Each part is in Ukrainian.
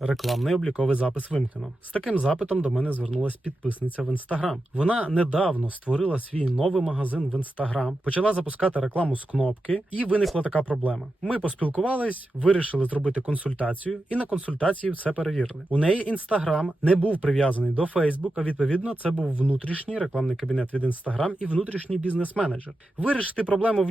Рекламний обліковий запис вимкнено. З таким запитом до мене звернулась підписниця в інстаграм. Вона недавно створила свій новий магазин в інстаграм, почала запускати рекламу з кнопки, і виникла така проблема. Ми поспілкувались, вирішили зробити консультацію, і на консультації все перевірили. У неї інстаграм не був прив'язаний до Фейсбук, а відповідно це був внутрішній рекламний кабінет від інстаграм і внутрішній бізнес-менеджер. Вирішити проблему в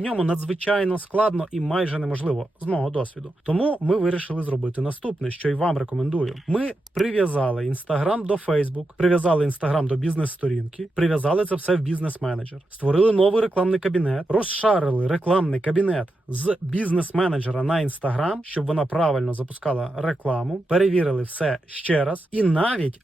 ньому надзвичайно складно і майже неможливо з мого досвіду. Тому ми вирішили зробити наступне, що й вам рекомендую. Ми прив'язали інстаграм до Фейсбук, прив'язали інстаграм до бізнес-сторінки, прив'язали це все в бізнес-менеджер, створили новий рекламний кабінет, розшарили рекламний кабінет з бізнес-менеджера на інстаграм, щоб вона правильно запускала рекламу, перевірили все ще раз, і навіть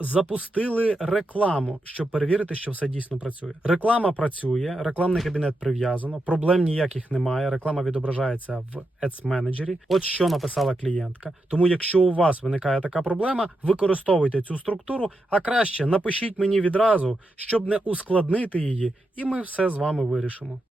запустили рекламу, щоб перевірити, що все дійсно працює. Реклама працює, рекламний кабінет прив'язано, проблем ніяких немає. Реклама відображається в Ads менеджері. От що написала клієнтка. Тому, якщо у вас виникає така проблема, використовуйте цю структуру, а краще напишіть мені відразу, щоб не ускладнити її, і ми все з вами вирішимо.